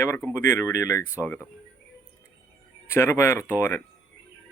ഏവർക്കും പുതിയൊരു വീഡിയോയിലേക്ക് സ്വാഗതം. ചെറുപയർ തോരൻ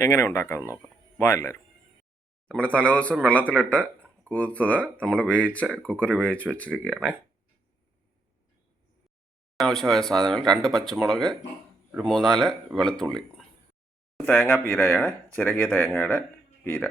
എങ്ങനെ ഉണ്ടാക്കാമെന്ന് നോക്കാം. വാ എല്ലാവരും. നമ്മൾ തലേദിവസം വെള്ളത്തിലിട്ട് കൂത്തത് നമ്മൾ വേവിച്ച് കുക്കറി വേവിച്ച് വെച്ചിരിക്കുകയാണ്. ആവശ്യമായ സാധനങ്ങൾ രണ്ട് പച്ചമുളക് ഒരു മൂന്നാൽ വെളുത്തുള്ളി. തേങ്ങാ പീരയാണ് ചിരകിയ തേങ്ങയുടെ പീര.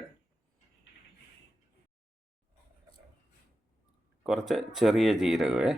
കുറച്ച് ചെറിയ ജീരകമേ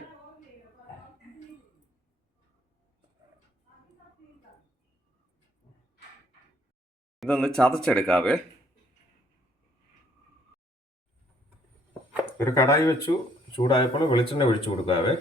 ഇതൊന്ന് ചതച്ചെടുക്കാവേ. ഒരു കടായി വെച്ചു ചൂടായപ്പോൾ വെളിച്ചെണ്ണ ഒഴിച്ചു കൊടുക്കാവേ.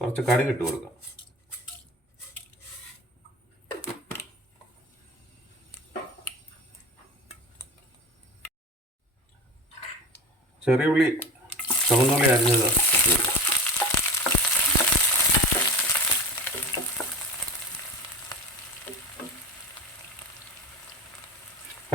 കുറച്ച് കടുക് ഇട്ട് കൊടുക്കാം. ചെറിയ ഉള്ളി ചുവന്നുള്ളി അരിഞ്ഞത്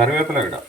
കറിവേപ്പില ഇടാം.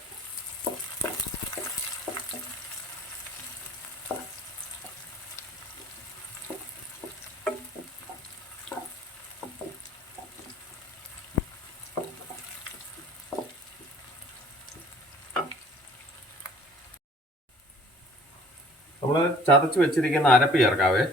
നമ്മൾ ചതച്ച് വെച്ചിരിക്കുന്ന അരപ്പ് ചേർക്കാവേ.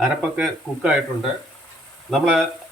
അരപ്പൊക്കെ കുക്കായിട്ടുണ്ട്. നമ്മൾ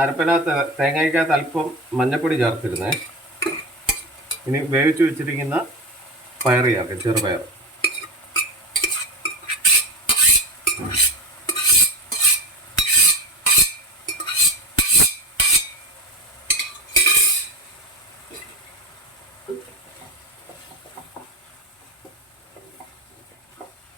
അരപ്പിനകത്ത് തേങ്ങയ്ക്കകത്ത് അല്പം മഞ്ഞപ്പൊടി ചേർത്തിരുന്നേ. ഇനി വേവിച്ച് വെച്ചിരിക്കുന്ന പയർ ചേർക്കാം ചെറുപയർ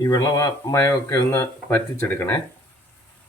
ഈ വെള്ളമയമൊക്കെ ഒന്ന് പറ്റിച്ചെടുക്കണേ.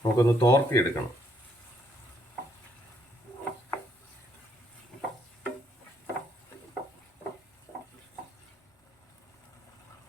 നമുക്കൊന്ന് തോർത്തിയെടുക്കണം.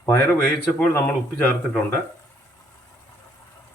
പയർ വേവിച്ചപ്പോൾ നമ്മൾ ഉപ്പ് ചേർത്തിട്ടുണ്ട്.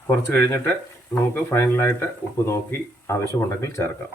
കുറച്ച് കഴിഞ്ഞിട്ട് നമുക്ക് ഫൈനലായിട്ട് ഉപ്പ് നോക്കി ആവശ്യമുണ്ടെങ്കിൽ ചേർക്കാം.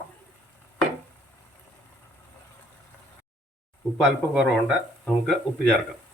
ഉപ്പ് അല്പം കുറവുണ്ട്. നമുക്ക് ഉപ്പ് ചേർക്കാം.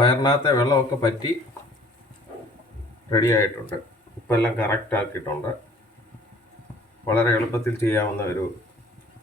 പയറിനകത്തെ വെള്ളമൊക്കെ പറ്റി റെഡി ആയിട്ടുണ്ട്. ഉപ്പെല്ലാം കറക്റ്റ് ആക്കിയിട്ടുണ്ട്. വളരെ എളുപ്പത്തിൽ ചെയ്യാവുന്ന ഒരു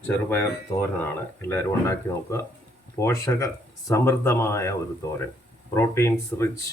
ചെറുപയർ തോരനാണ്. എല്ലാവരും ഉണ്ടാക്കി നോക്കുക. പോഷക സമൃദ്ധമായ ഒരു തോരൻ. പ്രോട്ടീൻസ് റിച്ച്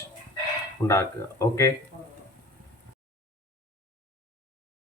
ഉണ്ടാക്കുക. ഓക്കെ